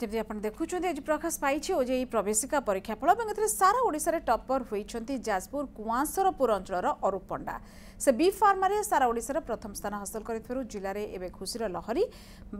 যেমনি আপনার দেখুছেন আজ প্রকাশ পাইছে ওজেই প্রবেশিকা পরীক্ষা ফল এবং এতে সারা ওড়শার টপর হয়েছেন যাজপুর কুয়াশরপুর অঞ্চলর অরূপ পণ্ডা সে বি ফার্মারে সারা ওড়শার প্রথম স্থান হাসল করে জেলার এবে খুশির লহরি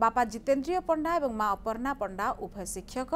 বাপা জিতেন্দ্রীয় পণ্ডা এবং মা অপর্ণা পণ্ডা উভয় শিক্ষক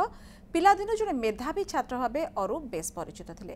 ପିଲାଦିନୁ ଜଣେ ମେଧାବୀ ଛାତ୍ର ଭାବେ ଅରୁପ ବେଶ୍ ପରିଚିତ ଥିଲେ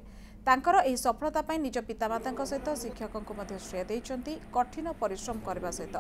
ତାଙ୍କର ଏହି ସଫଳତା ପାଇଁ ନିଜ ପିତାମାତାଙ୍କ ସହିତ ଶିକ୍ଷକଙ୍କୁ ମଧ୍ୟ ଶ୍ରେୟ ଦେଇଛନ୍ତି କଠିନ ପରିଶ୍ରମ କରିବା ସହିତ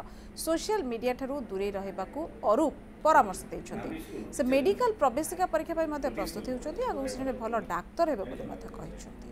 ସୋସିଆଲ ମିଡିଆଠାରୁ ଦୂରେଇ ରହିବାକୁ ଅରୁପ ପରାମର୍ଶ ଦେଇଛନ୍ତି ସେ ମେଡିକାଲ ପ୍ରବେଶିକା ପରୀକ୍ଷା ପାଇଁ ମଧ୍ୟ ପ୍ରସ୍ତୁତ ହେଉଛନ୍ତି ଆଗକୁ ସେ ଜଣେ ଭଲ ଡାକ୍ତର ହେବେ ବୋଲି ମଧ୍ୟ କହିଛନ୍ତି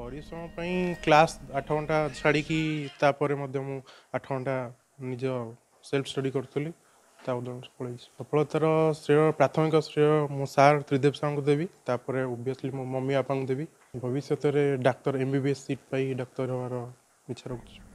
ପରିଶ୍ରମ ପାଇଁ କ୍ଲାସ୍ ଆଠ ଘଣ୍ଟା ଛାଡ଼ିକି ତାପରେ ମଧ୍ୟ ମୁଁ ଆଠ ଘଣ୍ଟା ନିଜ ସେଲ୍ଫ ଷ୍ଟଡି କରୁଥିଲି ତାକୁ ପଳେଇଛି ସଫଳତାର ଶ୍ରେୟ ପ୍ରାଥମିକ ଶ୍ରେୟ ମୁଁ ସାର୍ ତ୍ରିଦେବ ସାର୍ଙ୍କୁ ଦେବି ତାପରେ ଓଭିୟସ୍ଲି ମୋ ମମି ବାପାଙ୍କୁ ଦେବି ଭବିଷ୍ୟତରେ ଡାକ୍ତର M B B S seat ପାଇଁ ଡାକ୍ତର ହେବାର ଇଚ୍ଛା ରଖୁଛି